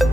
Co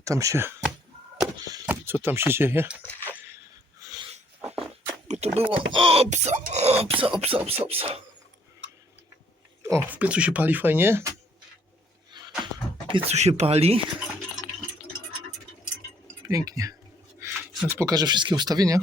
tam się co tam się dzieje? By to było opsa, opsa, opsa, opsa, opsa. O, w piecu się pali fajnie. W piecu się pali. Pięknie. Teraz pokażę wszystkie ustawienia.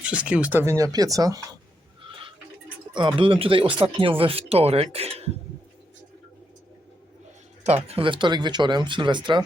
Wszystkie ustawienia pieca. A, byłem tutaj ostatnio we wtorek. Tak, we wtorek wieczorem, w Sylwestra.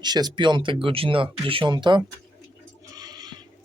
Dzisiaj jest piątek, godzina 10.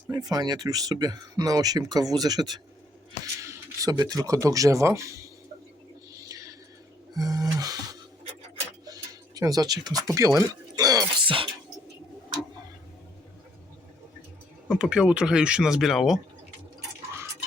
No i fajnie, tu już sobie na 8 kW zeszedł sobie tylko dogrzewa. Chciałem zobaczyć, jak tam z popiołem. Opsa. No popiołu trochę już się nazbierało.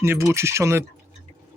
Nie było czyszczone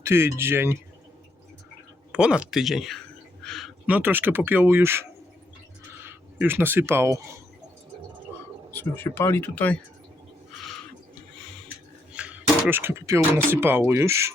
tydzień. Ponad tydzień. No troszkę popiołu już już nasypało. Co się pali tutaj? Troszkę popiołu nasypało już.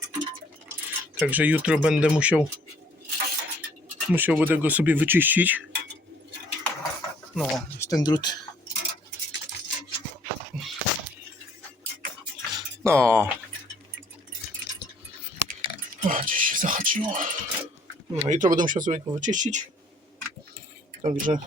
Także jutro będę musiał musiał będę go sobie wyczyścić. No, jest ten drut. No. O, gdzieś się zahaczyło. No, jutro będę musiał sobie go wyczyścić. Także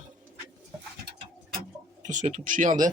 to sobie tu przyjadę.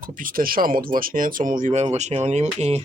Kupić ten szamot właśnie, co mówiłem właśnie o nim i,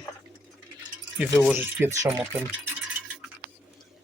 i wyłożyć piec szamotem.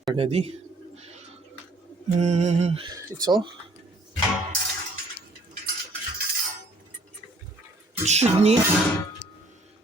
Ready. Yy, I co? Trzy dni.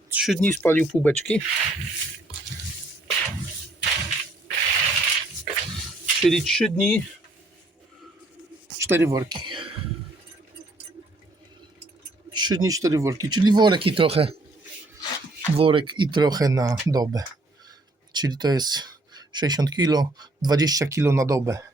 Trzy dni spalił półbeczki. Czyli trzy dni, cztery worki. Trzy dni, cztery worki, czyli worek i trochę, worek i trochę na dobę. Czyli to jest 60 kg, 20 kg na dobę.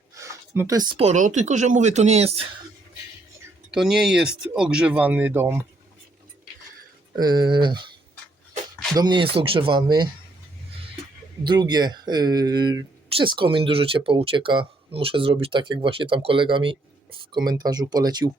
No to jest sporo, tylko że mówię, to nie jest, to nie jest ogrzewany dom. Yy, dom nie jest ogrzewany. Drugie, yy, przez komin dużo ciepła ucieka. Muszę zrobić tak, jak właśnie tam kolega mi w komentarzu polecił.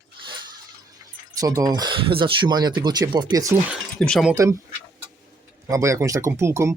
Co do zatrzymania tego ciepła w piecu tym szamotem. Albo jakąś taką półką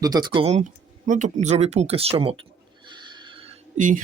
dodatkową. No to zrobię półkę z szamotu. I,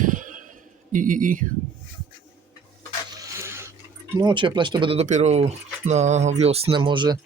i, i, i. No, cieplać to będę dopiero na wiosnę może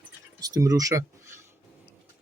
z tym ruszę.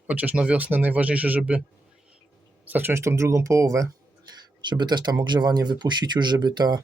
Chociaż na wiosnę najważniejsze, żeby zacząć tą drugą połowę, żeby też tam ogrzewanie wypuścić już, żeby ta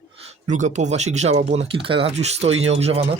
druga połowa się grzała, bo na kilka lat już stoi nieogrzewana.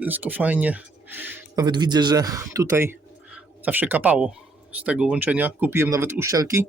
Wszystko fajnie. Nawet widzę, że tutaj zawsze kapało z tego łączenia. Kupiłem nawet uszczelki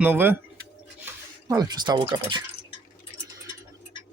nowe, no ale przestało kapać.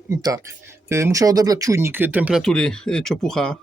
I tak. y, Muszę odebrać czujnik temperatury y, czopucha.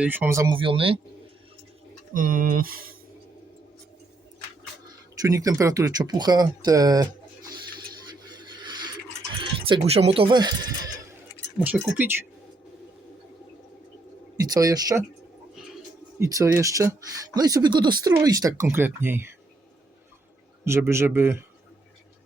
y, Już mam zamówiony. Mm. Czujnik temperatury czopucha. Te cegły szamotowe muszę kupić. I co jeszcze? I co jeszcze? No i sobie go dostroić tak konkretniej. Żeby, żeby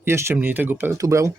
jeszcze mniej tego peletu brał.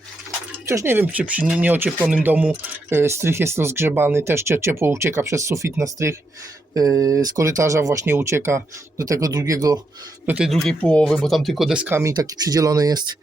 Chociaż nie wiem, czy przy nie- nieocieplonym domu e, strych jest rozgrzebany, też cie- ciepło ucieka przez sufit na strych. E, Z korytarza właśnie ucieka do tego drugiego, do tej drugiej połowy, bo tam tylko deskami taki przydzielony jest.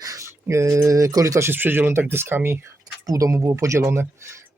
E, Korytarz jest przydzielony tak deskami, w pół domu było podzielone.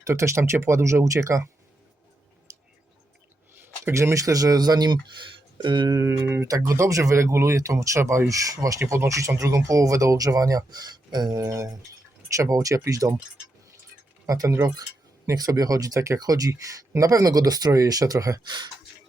To też tam ciepła dużo ucieka. Także myślę, że zanim yy, tak go dobrze wyreguluje, to trzeba już właśnie podłączyć tą drugą połowę do ogrzewania. Yy, trzeba ocieplić dom na ten rok. Niech sobie chodzi tak jak chodzi. Na pewno go dostroję jeszcze trochę.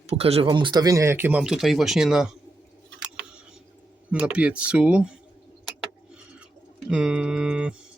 Pokażę Wam ustawienia, jakie mam tutaj właśnie na, na piecu. Yy.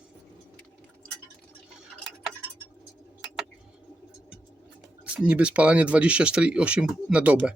Niby spalanie 24,8 na dobę.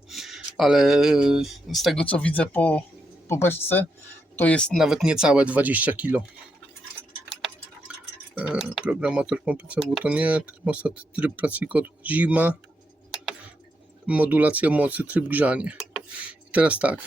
ale z tego co widzę po, po beczce, to jest nawet niecałe 20 kg. Programator pompy to nie, termostat, tryb pracy kotła, zima, modulacja mocy, tryb grzanie. I teraz tak,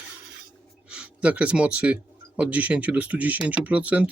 zakres mocy od 10 do 110%,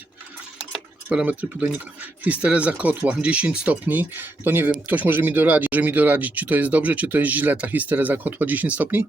parametry podajnika, histereza kotła 10 stopni, to nie wiem, ktoś może mi doradzić, może mi doradzić, czy to jest dobrze, czy to jest źle, ta histereza kotła 10 stopni.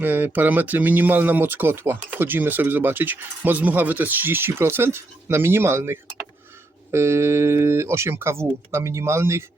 E, Parametry minimalna moc kotła, wchodzimy sobie zobaczyć, moc dmuchawy to jest 30% na minimalnych, Yy, 8 kW na minimalnych.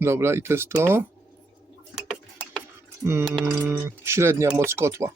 Dobra, i to jest to. Mm, średnia moc kotła.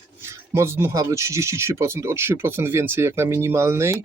Moc dmuchawy 33%, o 3% więcej jak na minimalnej.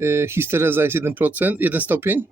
Yy, histereza jest 1%, 1 stopień.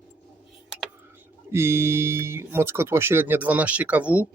I moc kotła średnia 12 kW.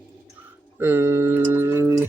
Yy,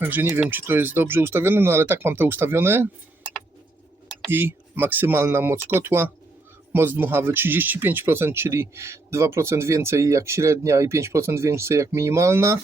Także nie wiem, czy to jest dobrze ustawione, no ale tak mam to ustawione i maksymalna moc kotła. Moc dmuchawy 35%, czyli 2% więcej jak średnia i 5% więcej jak minimalna.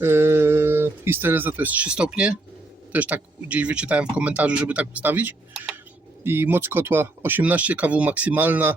Yy, Histereza to jest 3 stopnie. Też tak gdzieś wyczytałem w komentarzu, żeby tak ustawić. I moc kotła 18 kW maksymalna.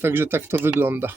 Także tak to wygląda.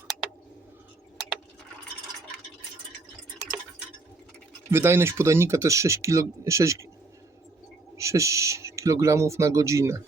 Wydajność podajnika to jest 6 kg, 6 6 kg na godzinę.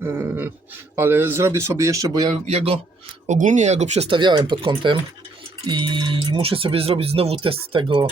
Yy, Ale zrobię sobie jeszcze, bo ja, ja go ogólnie ja go przestawiałem pod kątem i muszę sobie zrobić znowu test tego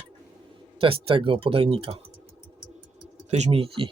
test tego podajnika. Tej żmijki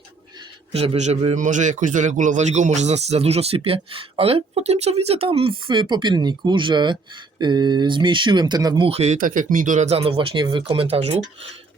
żeby, żeby może jakoś doregulować go, może za, za dużo sypie, ale po tym co widzę tam w popielniku, że yy, zmniejszyłem te nadmuchy, tak jak mi doradzano właśnie w komentarzu,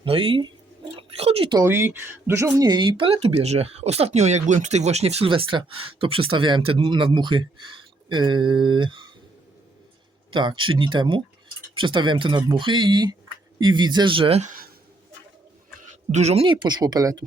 no i chodzi to i dużo mniej peletu bierze. Ostatnio jak byłem tutaj właśnie w Sylwestra, to przestawiałem te nadmuchy yy, tak, trzy dni temu. Przestawiałem te nadmuchy i, i widzę, że dużo mniej poszło peletu.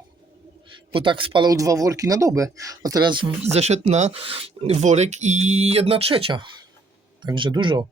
Bo tak spalał dwa worki na dobę, a teraz zeszedł na worek i jedna trzecia. Także dużo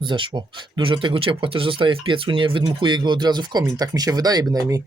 zeszło. Dużo tego ciepła też zostaje w piecu, nie wydmuchuje go od razu w komin. Tak mi się wydaje bynajmniej.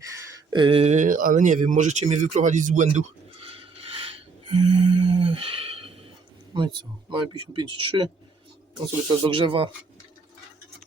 Yy, ale nie wiem, możecie mnie wyprowadzić z błędu. Yy. No i co? Mamy 55,3. On sobie teraz dogrzewa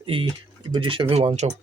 i, i będzie się wyłączał.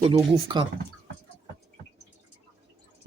Podłogówka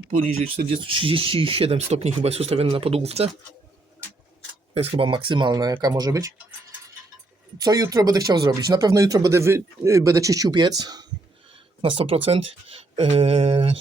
poniżej 40, 37 stopni chyba jest ustawiona na podłogówce. To jest chyba maksymalna, jaka może być. Co jutro będę chciał zrobić? Na pewno jutro będę, wy, y, będę czyścił piec na 100%. Yy,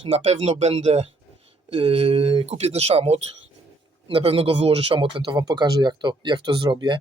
na pewno będę yy, kupię ten szamot. Na pewno go wyłożę szamotem, to wam pokażę jak to, jak to zrobię.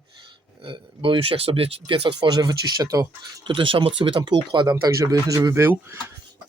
Bo już jak sobie piec otworzę, wyczyszczę to, to ten szamot sobie tam poukładam tak, żeby, żeby był.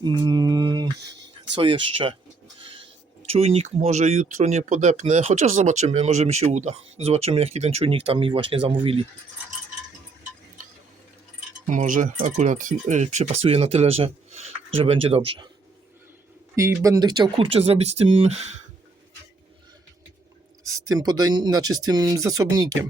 Mm, co jeszcze? Czujnik może jutro nie podepnę, chociaż zobaczymy, może mi się uda. Zobaczymy, jaki ten czujnik tam mi właśnie zamówili. Może akurat y, przypasuje na tyle, że, że będzie dobrze. I będę chciał kurczę zrobić z tym z tym podaj, znaczy z tym zasobnikiem.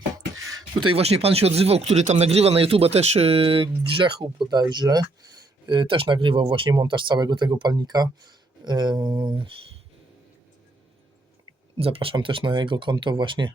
Tutaj właśnie pan się odzywał, który tam nagrywa na YouTube też y, grzechu bodajże. Y, też nagrywał właśnie montaż całego tego palnika. Y, Zapraszam też na jego konto właśnie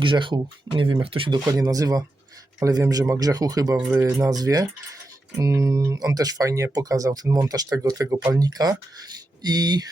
Grzechu. Nie wiem jak to się dokładnie nazywa, ale wiem, że ma Grzechu chyba w nazwie. Mm, On też fajnie pokazał ten montaż tego, tego palnika i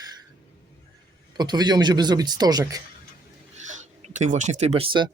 podpowiedział mi, żeby zrobić stożek tutaj właśnie w tej beczce.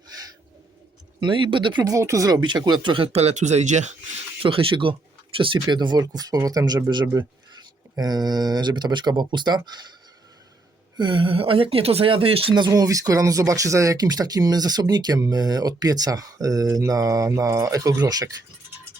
No i będę próbował to zrobić. Akurat trochę peletu zejdzie, trochę się go przesypię do worków z powrotem, żeby, żeby, e, żeby ta beczka była pusta. E, A jak nie, to zajadę jeszcze na złomowisko rano, zobaczę za jakimś takim zasobnikiem e, od pieca e, na, na ekogroszek.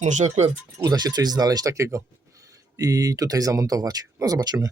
Może akurat uda się coś znaleźć takiego i tutaj zamontować. No zobaczymy,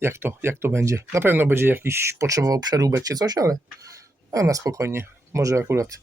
jak to, jak to będzie. Na pewno będzie jakiś potrzebował przeróbek czy coś, ale a na spokojnie. Może akurat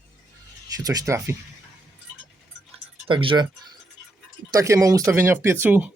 się coś trafi. Także takie mam ustawienia w piecu.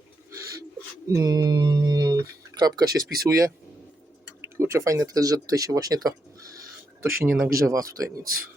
Mm, klapka się spisuje. Kurczę, fajne też, że tutaj się właśnie ta to się nie nagrzewa tutaj nic.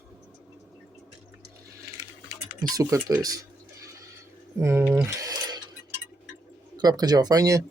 I super to jest. Yy, Klapka działa fajnie.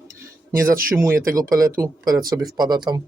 Nie zatrzymuje tego peletu. Pelet sobie wpada tam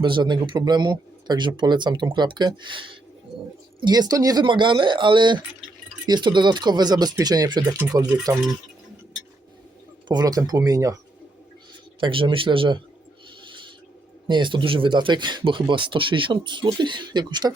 bez żadnego problemu. Także polecam tą klapkę. Jest to niewymagane, ale jest to dodatkowe zabezpieczenie przed jakimkolwiek tam powrotem płomienia. Także myślę, że nie jest to duży wydatek, bo chyba 160 zł, jakoś tak.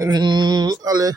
Ym, ale,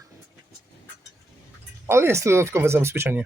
ale jest to dodatkowe zabezpieczenie.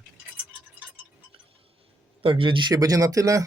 Także dzisiaj będzie na tyle.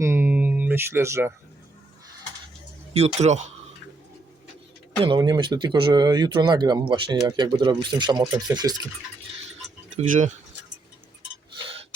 Ym, Myślę, że jutro. Nie no, nie myślę, tylko że jutro nagram właśnie, jak, jak będę robił z tym szamotem, z tym wszystkim. Także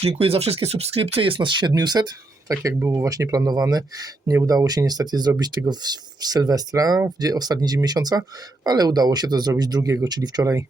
dziękuję za wszystkie subskrypcje. Jest nas 700, tak jak było właśnie planowane. Nie udało się niestety zrobić tego w, w Sylwestra, w ostatni dzień miesiąca, ale udało się to zrobić drugiego, czyli wczoraj.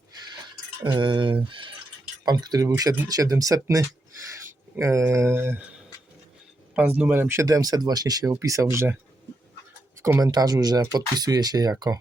E, pan, który był siedm- 700, e, pan z numerem 700 właśnie się opisał, że w komentarzu, że podpisuje się jako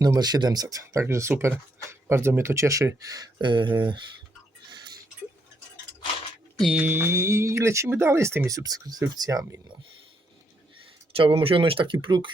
numer 700. Także super, bardzo mnie to cieszy. E, I lecimy dalej z tymi subskrypcjami. No. Chciałbym osiągnąć taki próg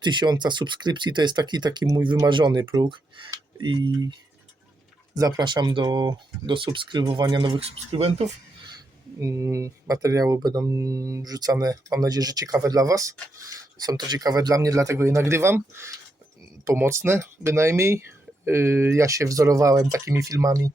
tysiąca subskrypcji. To jest taki, taki mój wymarzony próg. I zapraszam do, do subskrybowania nowych subskrybentów. Mm, Materiały będą wrzucane, mam nadzieję, że ciekawe dla Was. Są to ciekawe dla mnie, dlatego je nagrywam. Pomocne bynajmniej. Y, Ja się wzorowałem takimi filmami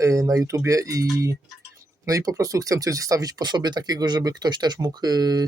y, na YouTubie i no i po prostu chcę coś zostawić po sobie takiego, żeby ktoś też mógł y,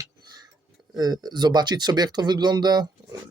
y, zobaczyć sobie, jak to wygląda,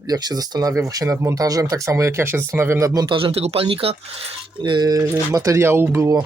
jak się zastanawia właśnie nad montażem, tak samo jak ja się zastanawiam nad montażem tego palnika. Y, Materiału było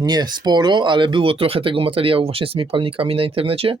nie sporo, ale było trochę tego materiału właśnie z tymi palnikami na internecie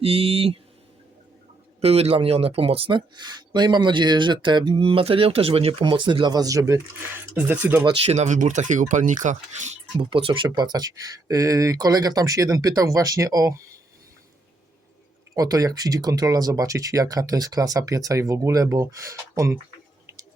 i były dla mnie one pomocne. No i mam nadzieję, że ten materiał też będzie pomocny dla Was, żeby zdecydować się na wybór takiego palnika, bo po co przepłacać. Yy, kolega tam się jeden pytał właśnie o, o to, jak przyjdzie kontrola, zobaczyć jaka to jest klasa pieca i w ogóle, bo on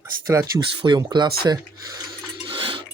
stracił swoją klasę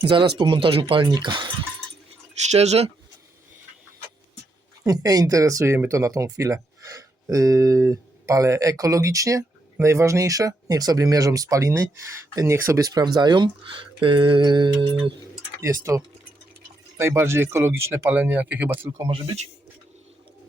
zaraz po montażu palnika. Szczerze, nie interesuje mnie to na tą chwilę. Yy, palę ekologicznie, najważniejsze. Niech sobie mierzą spaliny, niech sobie sprawdzają. Yy, jest to najbardziej ekologiczne palenie, jakie chyba tylko może być.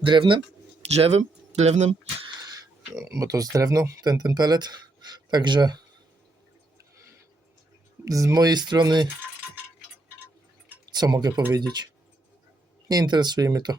Drewnem, drzewem, drewnem, bo to jest drewno, ten, ten pelet. Także z mojej strony, co mogę powiedzieć? Nie interesuje mnie to.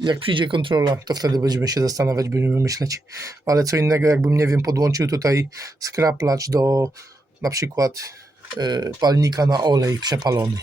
Jak przyjdzie kontrola, to wtedy będziemy się zastanawiać, będziemy myśleć. Ale co innego, jakbym, nie wiem, podłączył tutaj skraplacz do na przykład y, palnika na olej przepalony.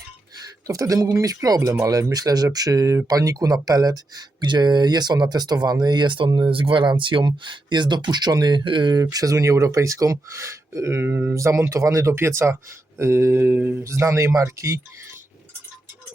To wtedy mógłbym mieć problem, ale myślę, że przy palniku na pellet, gdzie jest on atestowany, jest on z gwarancją, jest dopuszczony y, przez Unię Europejską, y, zamontowany do pieca y, znanej marki,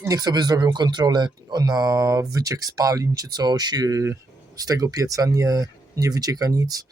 niech sobie zrobią kontrolę na wyciek spalin czy coś yy, z tego pieca, nie, nie wycieka nic,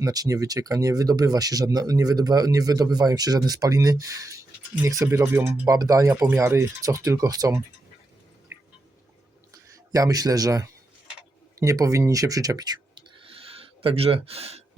znaczy nie wycieka, nie wydobywa się żadna, nie, wydobywa, nie wydobywają się żadne spaliny, niech sobie robią badania, pomiary, co tylko chcą. Ja myślę, że nie powinni się przyczepić. Także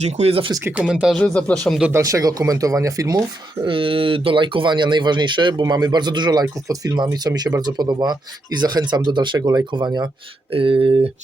dziękuję za wszystkie komentarze. Zapraszam do dalszego komentowania filmów, yy, do lajkowania najważniejsze, bo mamy bardzo dużo lajków pod filmami, co mi się bardzo podoba i zachęcam do dalszego lajkowania. Yy,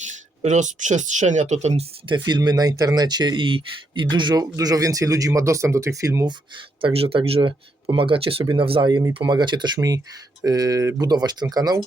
rozprzestrzenia to ten, te filmy na internecie i, i dużo, dużo więcej ludzi ma dostęp do tych filmów, także, także pomagacie sobie nawzajem i pomagacie też mi yy, budować ten kanał.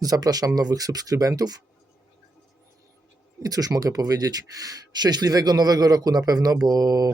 Zapraszam nowych subskrybentów. I cóż mogę powiedzieć? Szczęśliwego nowego roku na pewno, bo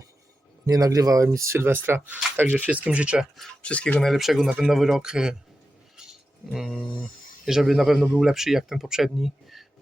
nie nagrywałem nic z Sylwestra. Także wszystkim życzę wszystkiego najlepszego na ten nowy rok. mm, Żeby na pewno był lepszy jak ten poprzedni,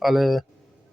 ale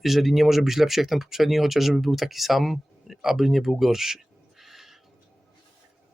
jeżeli nie może być lepszy jak ten poprzedni, chociaż żeby był taki sam, aby nie był gorszy.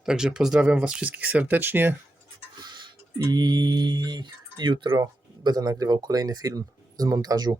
Także pozdrawiam Was wszystkich serdecznie i jutro będę nagrywał kolejny film z montażu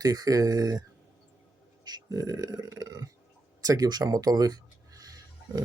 tych yy, cegieł szamotowych yy,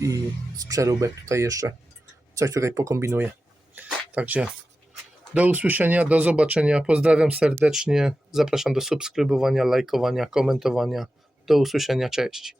i z przeróbek tutaj jeszcze coś tutaj pokombinuję. Także do usłyszenia, do zobaczenia. Pozdrawiam serdecznie. Zapraszam do subskrybowania, lajkowania, komentowania. Do usłyszenia. Cześć.